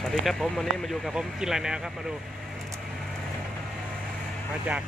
สวัสดีครับผมวันนี้มาอยู่กับผมกินไรแนวครับมาดู มาจาก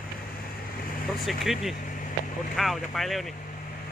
รถเซคริปนี่คนข้าวจะไปเร็วนี่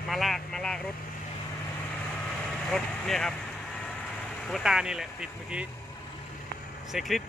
มาลากมาลากรถ รถเนี่ยครับตัวตานี่แหละติดเมื่อกี้เซคริป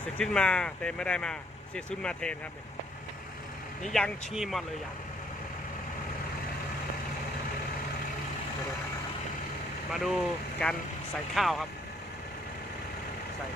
เซคริปมาแต่ไม่ได้มาเซซุนมาแทนครับนี่นี่ยังชีหมอดเลยอยังมาดูมาดูการใส่ข้าวครับ ใส่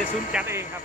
เซซุนจัดเองครับ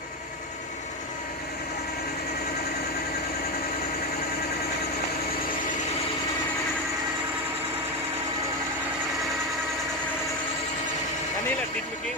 อันนี้แหละติดเมื่อกี้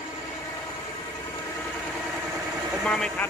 ผมมาไม่ทัน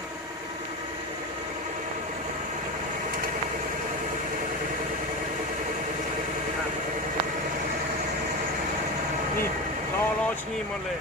นี่รอรอชีหมดเลย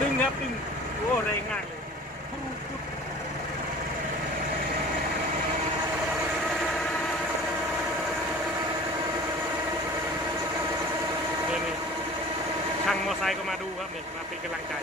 ดึงครับดึงโอ้แรงมากเลยนี่นี่ช่างมอไซค์ก็มาดูครับนี่มาเป็นกำลังใจ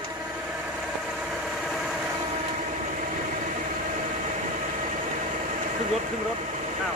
ขึ้นรถขึ้นรถข้าว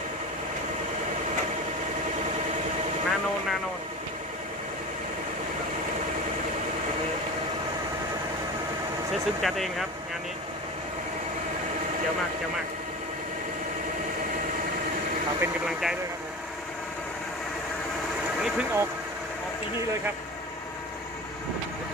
นาโนนาโนน เซซึมจัดเองครับ งานนี้เจ๋วมากเจ๋วมากขอเป็นกำลังใจด้วยครับอันนี้เพิ่งออกออกปีนี้เลยครับ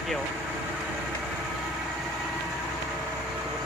เกี่ยว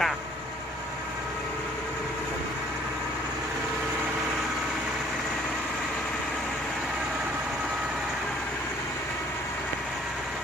ตา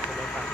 โตโยต้า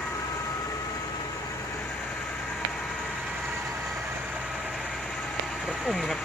รถ อุ้มครับ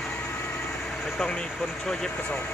ไม่ต้องมีคนช่วยเย็บกระสอบ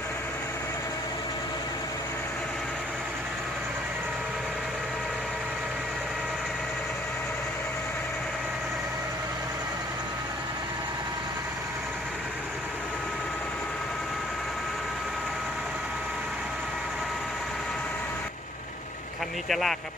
คันนี้จะลากครับ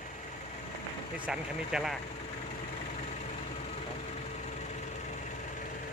นิสันคันนี้จะลาก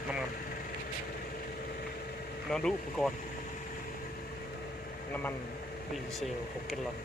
น้ำมัน นอนดูอุปกรณ์ น้ำมันดีเซล6แกลลอน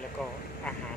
แล้วก็อาหาร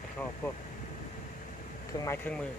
แล้วก็พวกเครื่องไม้เครื่องมือ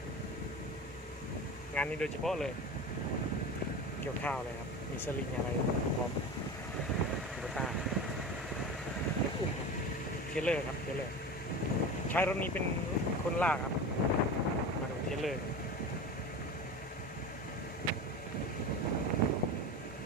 งานนี้โดยเฉพาะเลย เกี่ยวข้าวเลยครับ มีสลิงอะไรพร้อมโตต้าเล็กอุ้มเทรลเลอร์ครับเทรลเลอร์ ใช้รถนี้เป็นคนลากครับ มาดูเทรลเลอร์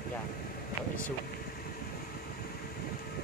อย่าง ของ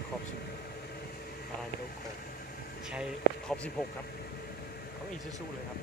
ขอบสิบอะไรไม่รู้ขอบใช้ขอบสิบหกครับของอิซูซูเลยครับ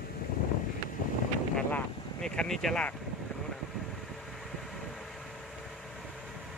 มาดูการลากนี่คันนี้จะลากนู้นนะ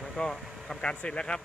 มันก็ทำการเสร็จแล้วครับ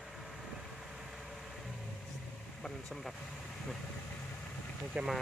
มันสำหรับนี่มันจะมา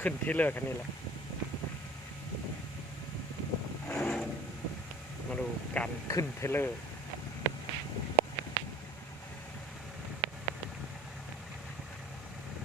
ขึ้นเทรลเลอร์คันนี้แหละมาดูการขึ้นเทเลอร์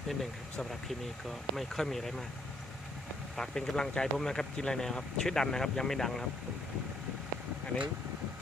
นิดหนึ่งครับสำหรับคลิปนี้ก็ไม่ค่อยมีอะไรมากฝากเป็นกำลังใจผมนะครับจินไรแนวครับช่วยดันนะครับ ยังไม่ดังครับ อันนี้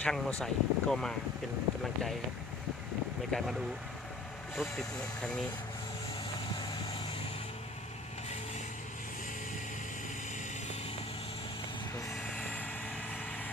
ช่างมาใส่ก็มาเป็นกำลังใจครับ ในการมาดูรถติดครั้งนี้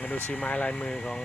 มาดูสีไม้ลายมือของ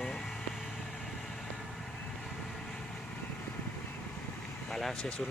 ไปแล้วเสียซุน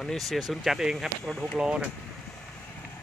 วันนี้เสียซุนจัดเองครับ รถหกล้อนะ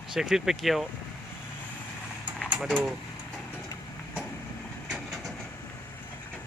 เสียคลิปไปเกี่ยว มาดู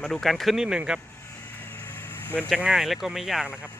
มาดูการขึ้นนิดหนึ่งครับ เหมือนจะง่ายและก็ไม่ยากนะครับ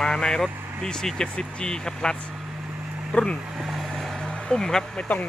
มาในรถ DC 70G ครับ plus รุ่น อุ้มครับ ไม่ต้อง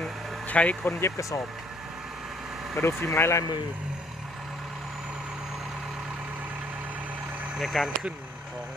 ใช้คนเย็บกระสอบ มาดูฝีไม้ลายมือ ในการขึ้นของ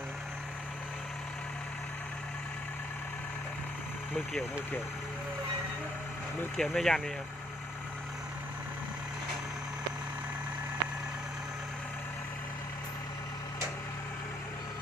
มือเกี่ยวมือเกี่ยวมือเกี่ยวแม่ยานนี่ครับ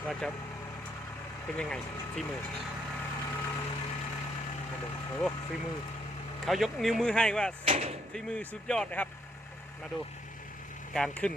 ว่าจะเป็นยังไงฝีมือมาดูโอ้ฝีมือเขายกนิ้วมือให้ว่าฝีมือสุดยอดนะครับ มาดูการขึ้น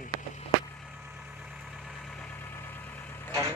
ของ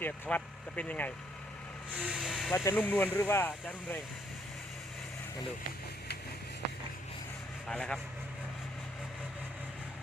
เสียทวัดจะเป็นยังไง ว่าจะนุ่มนวลหรือว่าจะรุนแรงมาดูมาแล้วครับ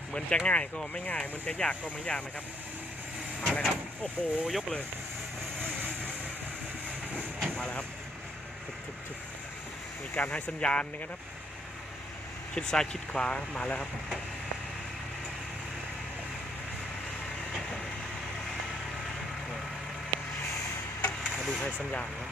เหมือนจะง่ายก็ไม่ง่ายเหมือนจะยากก็ไม่ยากนะครับ มาแล้วครับ โอ้โห ยกเลย มาแล้วครับทึบทึบทึบมีการให้สัญญาณนะครับ ชิดซ้ายชิดขวามาแล้วครับ ดูให้สัญญาณนะ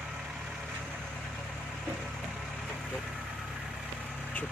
ยกชุด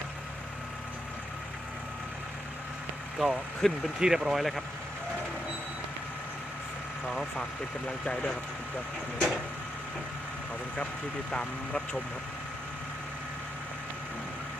ก็ขึ้นเป็นที่เรียบร้อยแล้วครับ ขอฝากเป็นกำลังใจด้วยครับขอบคุณครับที่ติดตามรับชมครับ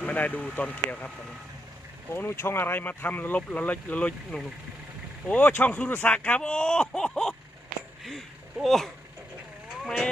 ไม่ได้ดูตอนเกี่ยวครับตอนนี้โอ้นู่นช่องอะไรมาทำระลบระลบระลบนู่นโอ้ช่องสุรศักดิ์ครับ โอ้โหโอ้แม่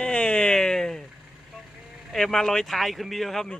เอ็มมาลอยทายคนเดียวครับนี่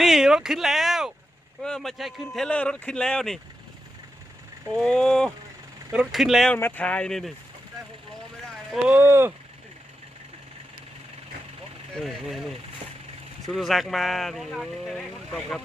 นี่รถขึ้นแล้วเออมาใช่ขึ้นเทเลอร์รถขึ้นแล้วนี่ โอ้รถขึ้นแล้วมาถ่ายนี่นี่ได้หกโลไม่ได้โอ้นี่นี่นี่สุรศักดิ์มานี่โอ้ขอบคุณครับ